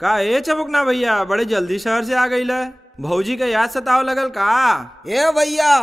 का ए चबुकना भैया बड़े जल्दी शहर से आ गईला। भौजी का याद सताव लगल का? ए भैया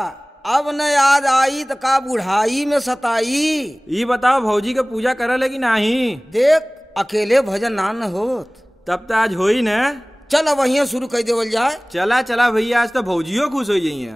अब न याद आई तो का बुढ़ाई में सताई? ये बताओ भौजी के पूजा करे लगी नहीं? देख अकेले भजन ना न होत। तब तो आज हो ही न? चल वहीं शुरू कर देवल जाए। चला चला भैया आज तो भौजियो खुश हो जाइए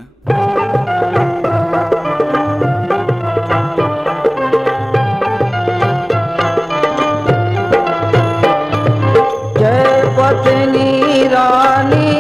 पत्नी रानी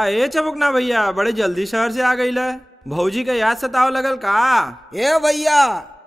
का ए चबुकना भैया बड़े जल्दी शहर से आ गई गईला भौजी का याद सताव लगल का? ए भैया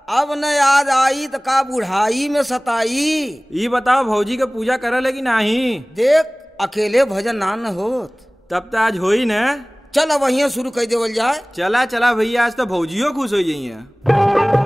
अब न याद आई तो का बुढ़ाई में सताई? ई बताओ भौजी के पूजा करे लगी नहीं? देख अकेले भजन ना न होत। तब तो आज हो ही न? चल वहीं शुरू कर देवल जाए। चला चला भैया आज तो भौजियो खुश हो जाइए।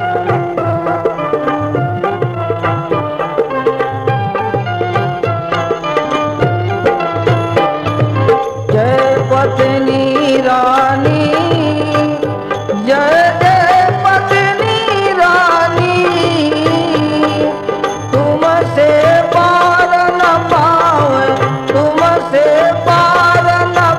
चले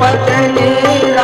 पतने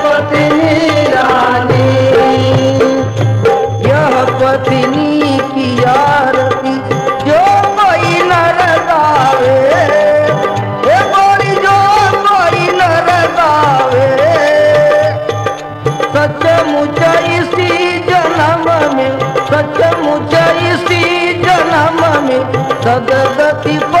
में सदगति